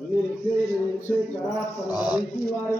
निरसे निरसे करा वारी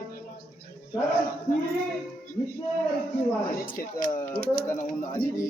कारण ती वारी आलेली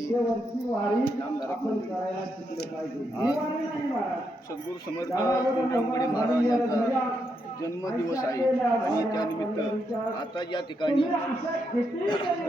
वारी आपण करायला शिकलं पाहिजे ही वारी नाही महाराज सद्गुरू समर्थ महाराज यांचा जन्मदिवस आहे. आणि त्यानिमित्त आता या ठिकाणी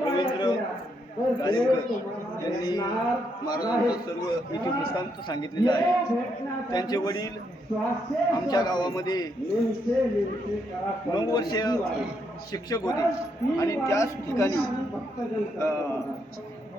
रवींद्र गाडेकर यांनी महाराजांचं सर्व इतिवृत्तांत सांगितलेलं आहे. त्यांचे वडील आमच्या गावामध्ये नऊ वर्ष शिक्षक होते. आणि त्याच ठिकाणी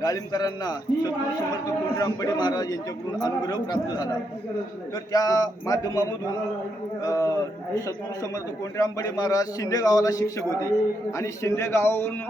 डाळिंबकरांना सद्गुरू समर्थ कोंडरामबडे महाराज यांच्याकडून अनुग्रह प्राप्त झाला. तर त्या माध्यमामधून सद्गुरू समर्थ कोंडरामबडे महाराज शिंदे गावाला शिक्षक होते. आणि शिंदे गावाहून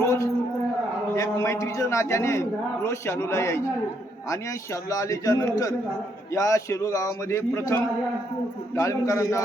रोज एक मैत्रीच्या नात्याने रोज शालूला यायचे. आणि शालूला आल्याच्यानंतर या शेलू गावामध्ये प्रथम डाळिंबकरांना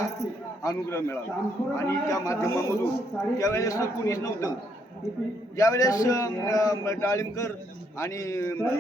अनुग्रह मिळाला. आणि त्या माध्यमामधून त्यावेळेस कोणीच नव्हतं. ज्यावेळेस डाळिंबकर आणि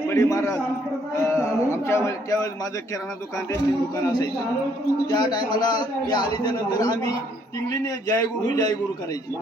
बडे महाराज आमच्या त्यावेळेस माझं किराणा दुकान रेस्टिंग दुकान असायचं. त्या टायमाला हे आल्याच्यानंतर आम्ही इंग्लिशने जय गुरु जय गुरु करायचे.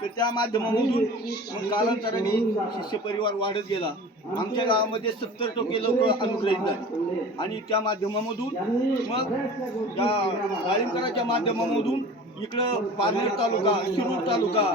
तर त्या माध्यमामधून मग कालांतराने शिष्य परिवार वाढत गेला. आमच्या गावामध्ये सत्तर टक्के लोक अनुग्रहित झाले. आणि त्या माध्यमामधून मग त्या डाळिंबकराच्या माध्यमामधून इकडं पारनेर तालुका शिरूर तालुका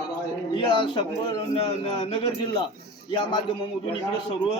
या संपूर्ण न- न- नगर जिल्हा या माध्यमामधून इकडे सर्व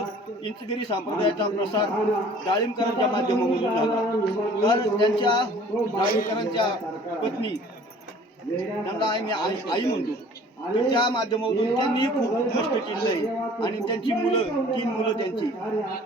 इंचगिरी संप्रदायाचा प्रसार डाळिंबकरांच्या माध्यमामधून झाला. तर त्यांच्या डाळिंबकरांच्या पत्नी त्यांना मी आई आई म्हणतो. तर त्या माध्यमातून त्यांनी खूप कष्ट केलेलं आहे. आणि त्यांची मुलं तीन मुलं त्यांची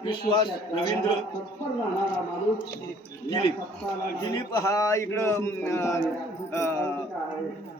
विश्वास रवींद्र दिलीप. दिलीप हा इकडं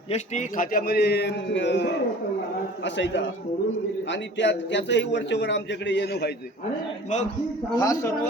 एस टी खात्यामध्ये असायचा. आणि त्या त्याचंही वरचेवर आमच्याकडे येणं व्हायचं. मग हा सर्व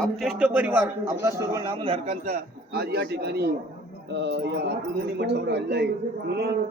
आपतेष्ट परिवार आपला सर्व नामधारकांचा आज या ठिकाणी या पुणे मठावर आलेला आहे म्हणून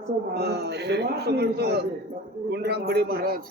समर्थ कोंडराम बडे महाराज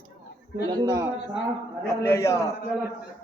यांना आपल्या या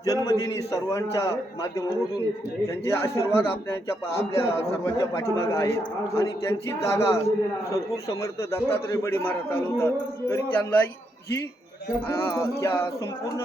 जन्मदिनी सर्वांच्या माध्यमामधून त्यांचे आशीर्वाद आपल्याच्या आपल्या सर्वांच्या पाठीमागं आहेत. आणि त्यांची जागा सद्गुर समर्थ दत्तात्रय बडे महाराज चालवतात तरी त्यांना ही या संपूर्ण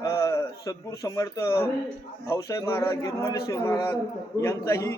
अ, सद्गुरू समर्थ भाऊसाहेब महाराज गिरमलेश्वर महाराज यांचाही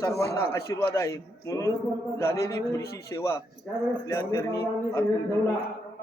सर्वांना आशीर्वाद आहे. म्हणून झालेली थोडीशी सेवा आपल्या चरणी अर्पण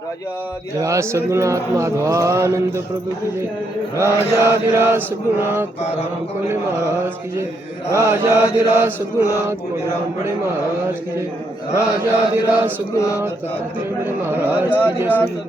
करतो. राजा राज सद्गुणात माधवानंद प्रभु की जय। राजाधिराज सद्गुणात तुकाराम कोले महाराज की जय। राजाधिराज सद्गुणात कोलेराम बड़े महाराज की जय। राजाधिराज सद्गुणात दत्तात्रेय बड़े महाराज की जय।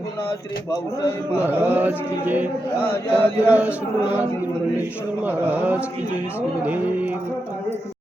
महाराज की जय। राजाधिराज सद्गुणात गिरमलेश्वर महाराज की जय। गुरुदेव।